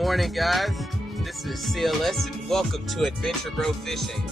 morning, guys. This is CLS, and welcome to Adventure Bro Fishing.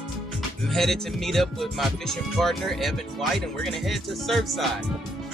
I'm headed to meet up with my fishing partner, Evan White, and we're to head to Surfside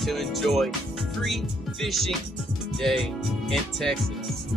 to enjoy free fishing day in Texas.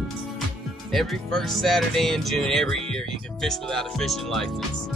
Every first Saturday in June, every year, you can fish without a fishing license.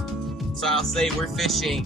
So I'll say we're fishing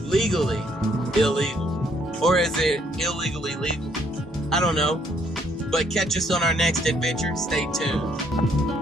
legally illegal. Or is it illegally legal? I don't know. But catch us on our next adventure. Stay tuned.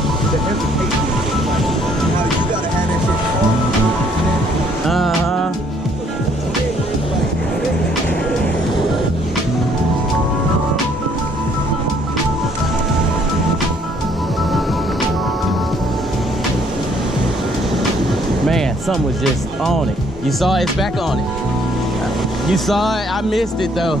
Man, something was just on it. You saw it, it's back on it. You saw it, I missed it though.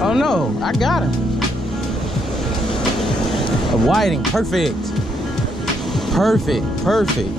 Oh no, I got him. A whiting, perfect. Perfect, perfect.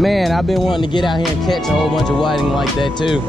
Man, I've been wanting to get out here and catch a whole bunch of whiting like that too.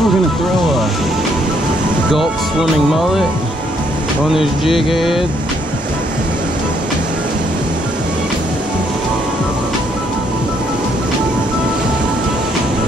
We're gonna throw a gulp swimming mullet on this jig head.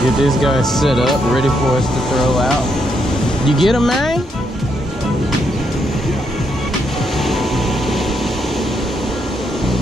Get this guy set up, ready for us to throw out. You get him, man?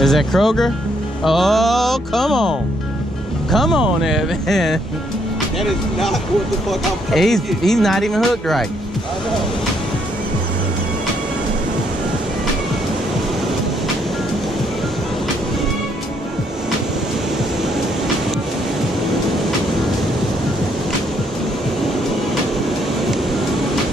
Is that croaker? Oh, come on. Come on, Evan. That is not what the fuck I'm He's he's not even hooked right. I know.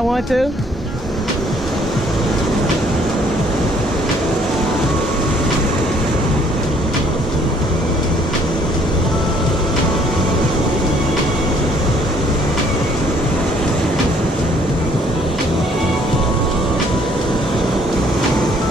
Got one too?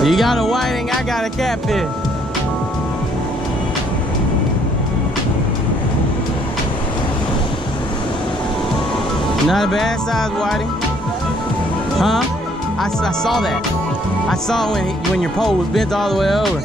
You got a whiting, I got a catfish. Not a bad size whiting. Huh? I saw that. I saw when he, when your pole was bent all the way over. I.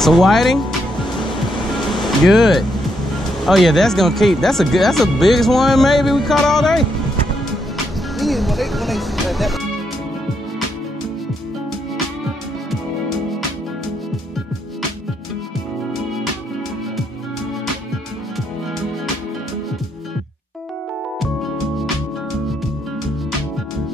So whiting? Good. Oh yeah, that's gonna keep. That's a good. That's the biggest one maybe we caught all day.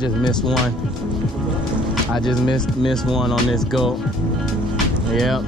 Just missed one. I just missed missed one on this goat. Yep.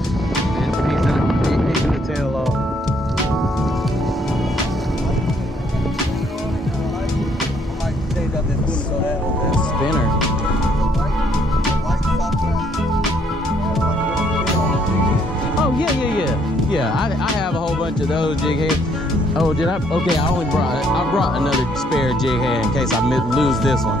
Spare jig in case I lose this one.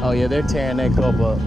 Oh yeah, they're tearing that gulp up.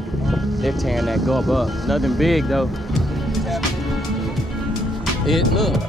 They're tearing that gulp up. Nothing big though. It look.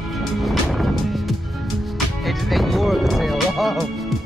Ate more of the tail off.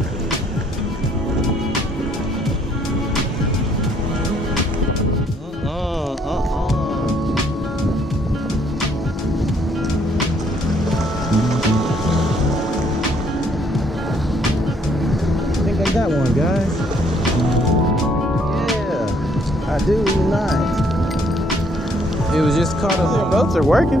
Up. Are working.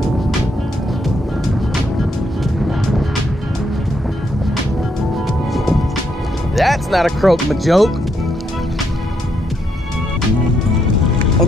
That's not a croak my joke.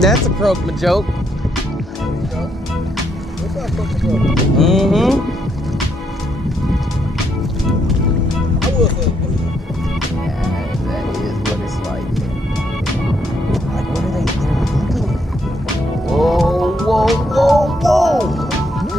That's a croak my joke. What's that fucking brother? Mm-hmm.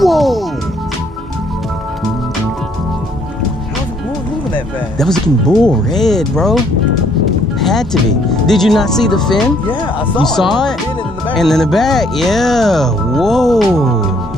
Whoa! Whoa! how's it moving, moving that fast? That was looking bull red, bro. Had to be. Did you not see the fin? Yeah, I saw You it. saw it? In the back. And in the back, yeah. Whoa.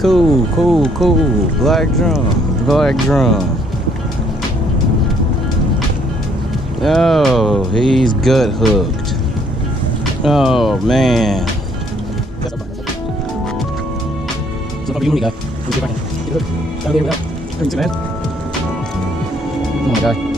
Cool, cool. Cool. Black drum, black drum. Oh, he's gut hooked. Oh man. Oh my god.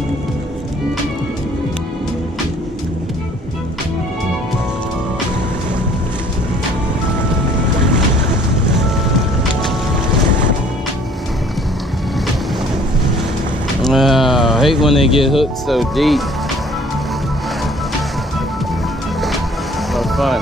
Hate when they get hooked so deep. Fun.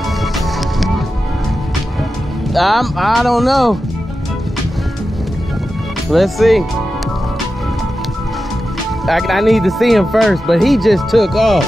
I'm, I don't know. Let's see. I, I need to see him first, but he just took off.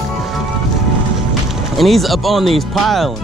And he's up on these pilings,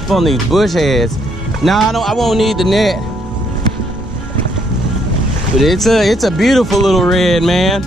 up on these bush heads. Now I don't I won't need the net. But it's a it's a beautiful little red, man.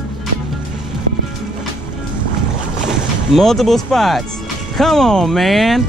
Multiple spots. Come on, man.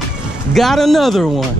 Got another one.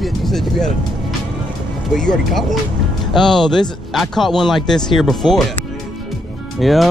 You, you said you had a. But you already caught one? Oh, this I caught one like this here before. Yeah.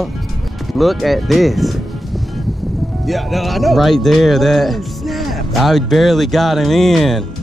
Yep. Look at this. Yeah, no, I know. Right there, Oh, that snap. I barely got him in.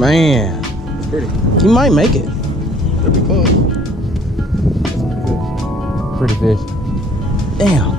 Man, It's pretty. he might make it. It'll be close. That's pretty good. Pretty fish. Damn.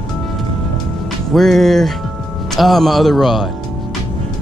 Where? Ah, my other rod.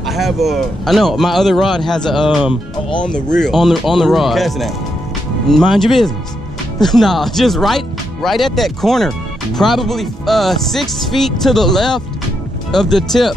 I have a I know my other rod has a um oh, on the reel. on the on the rod. Casting at? Mind your business. nah, just right right at that corner. Probably uh six feet to the left of the tip.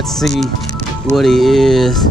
Let's see what he is.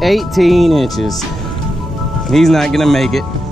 Eighteen inches. He's not gonna make it.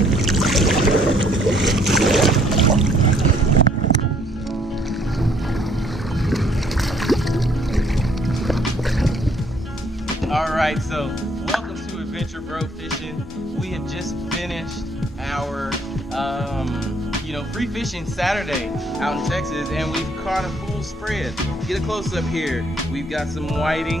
Here. We've got some whiting,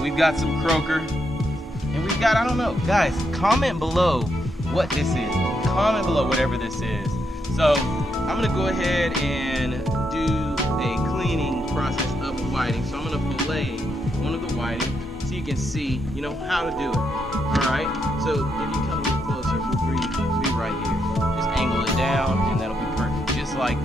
we've got some croaker, and we've got I don't know, guys. Comment below what this is. Comment below whatever this is. So I'm gonna go ahead and do a cleaning process of the whiting. So I'm gonna fillet one of the whiting so you can see, you know, how to do it. All right. So if you come a little closer, we'll be, right here. Just angle it down, and that'll be perfect, just like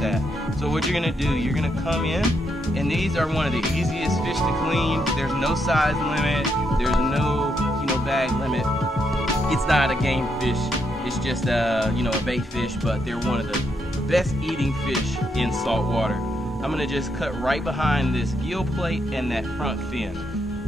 that. So what you're gonna do, you're gonna come in, and these are one of the easiest fish to clean. There's no size limit. There's no, you know, bag limit. It's not a game fish. It's just a, you know, a bait fish, but they're one of the best eating fish in salt water. I'm gonna just cut right behind this gill plate and that front fin.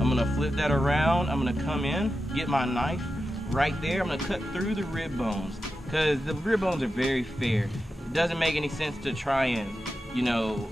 I'm gonna flip that around. I'm gonna come in, get my knife right there. I'm gonna cut through the rib bones because the rib bones are very fair. It doesn't make any sense to try and, you know,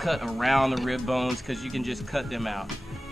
cut around the rib bones because you can just cut them out.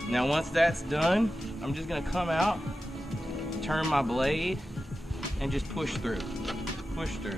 Now once that's done, I'm just gonna come out, turn my blade, and just push through. Push through.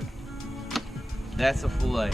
That's a fillet.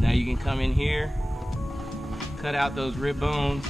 Now you can come in here, cut out those rib bones,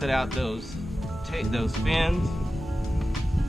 cut out those ta- those fins,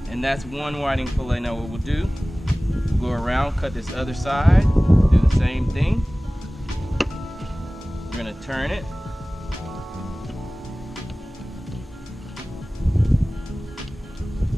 and that's one whiting fillet. Now what we'll do, we'll go around, cut this other side, do the same thing. We're gonna turn it.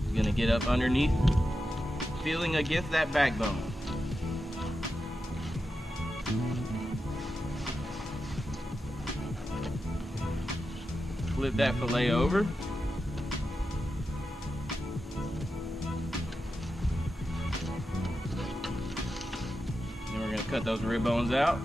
You're gonna get up underneath, feeling against that backbone. Flip that fillet over. Then we're gonna cut those rib bones out.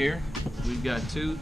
Here we've got two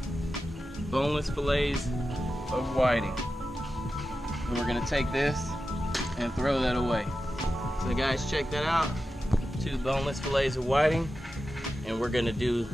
boneless fillets of whiting. And we're gonna take this and throw that away. So guys, check that out. Two boneless fillets of whiting. And we're gonna do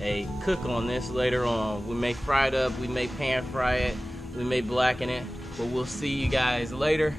a cook on this later on. We may fry it up, we may pan fry it, we may blacken it, but we'll see you guys later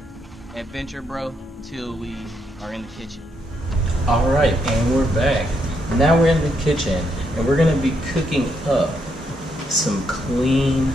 Adventure Bro till we are in the kitchen. All right, and we're back. Now we're in the kitchen, and we're gonna be cooking up some clean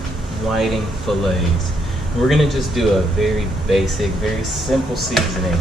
whiting fillets. We're gonna just do a very basic, very simple seasoning.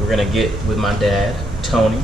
We're gonna get with my dad, Tony.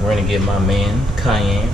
We're gonna get my man, Cayenne,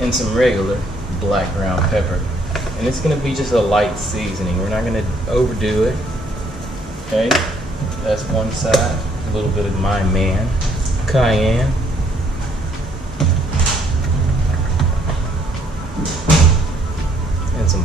and some regular black ground pepper. And it's gonna be just a light seasoning. We're not gonna overdo it. Okay, that's one side. A little bit of my man, Cayenne.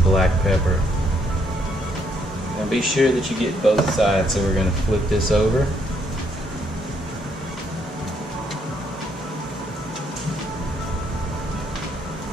Black pepper. Now be sure that you get both sides, so we're gonna flip this over.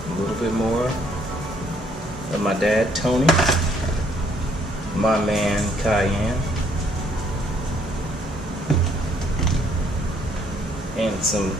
A little bit more of my dad, Tony. My man, Cayenne. And some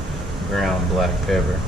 ground black pepper.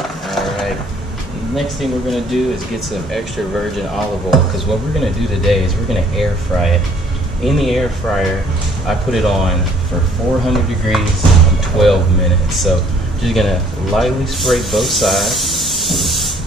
Alright. Next thing we're going to do is get some extra virgin olive oil because what we're going to do today is we're going to air fry it. In the air fryer, I put it on for 400 degrees and 12 minutes. So just going to lightly spray both sides.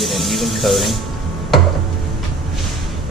Get an even coating.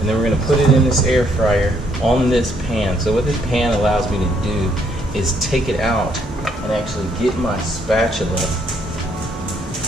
And then we're gonna put it in this air fryer on this pan. So what this pan allows me to do is take it out and actually get my spatula.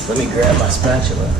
Let me grab my spatula.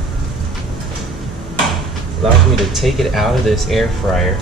Allows me to take it out of this air fryer,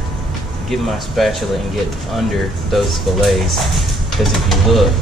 get my spatula and get under those fillets. Because if you look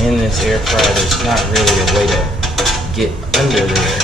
in this air fryer, there's not really a way to get under there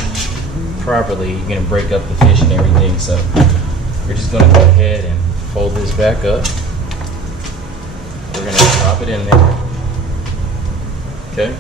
properly. You're gonna break up the fish and everything. So we're just gonna go ahead and fold this back up. We're gonna drop it in there. Okay.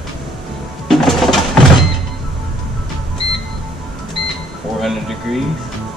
400 degrees.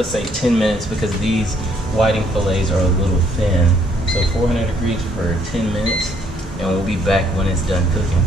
Let's say 10 minutes because these whiting fillets are a little thin. So 400 degrees for 10 minutes and we'll be back when it's done cooking.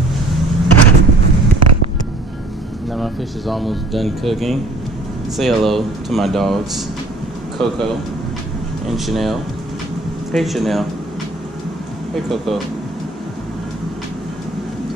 Now my fish is almost done cooking. Say hello to my dogs, Coco and Chanel. Hey Chanel. Hey Coco.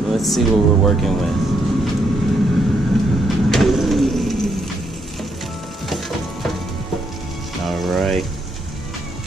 Let's see what we're working with. All right.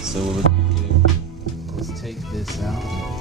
So gonna do take this out.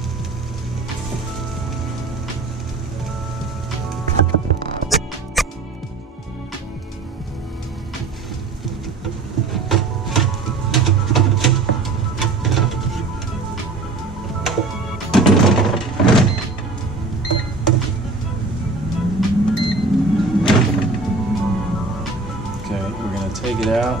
Take it out,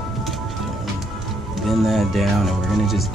bend that down, and we're gonna just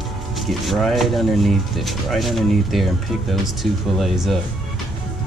get right underneath it, right underneath there, and pick those two fillets up.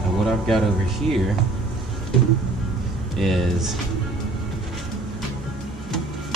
And what I've got over here is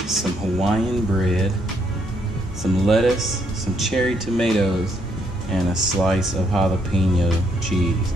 some Hawaiian bread, some lettuce, some cherry tomatoes, and a slice of jalapeno cheese.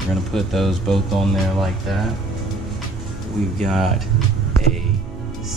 We're gonna put those both on there like that. We've got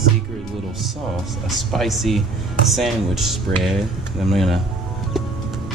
secret little sauce, a spicy sandwich spread. I'm gonna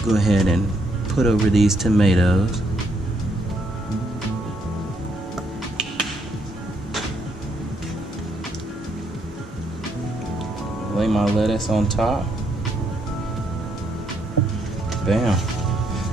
go ahead and put over these tomatoes. Lay my lettuce on top. Bam.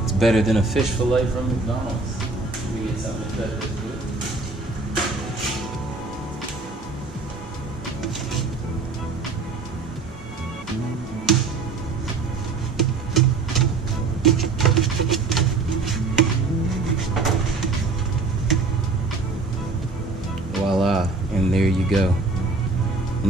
It's better than a fish fillet from McDonald's. Let me get something to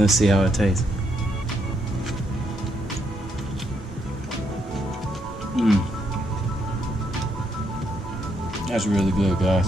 Let's see how it tastes. Mmm. That's really good, guys.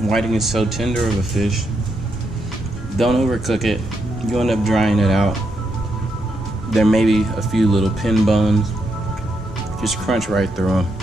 Whiting is so tender of a fish. Don't overcook it. You end up drying it out. There may be a few little pin bones. Just crunch right through them.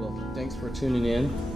Well, thanks for tuning in.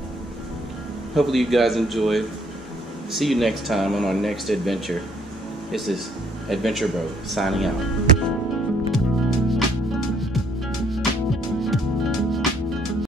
Hopefully, you guys enjoyed. See you next time on our next adventure. This is Adventure Bro signing out.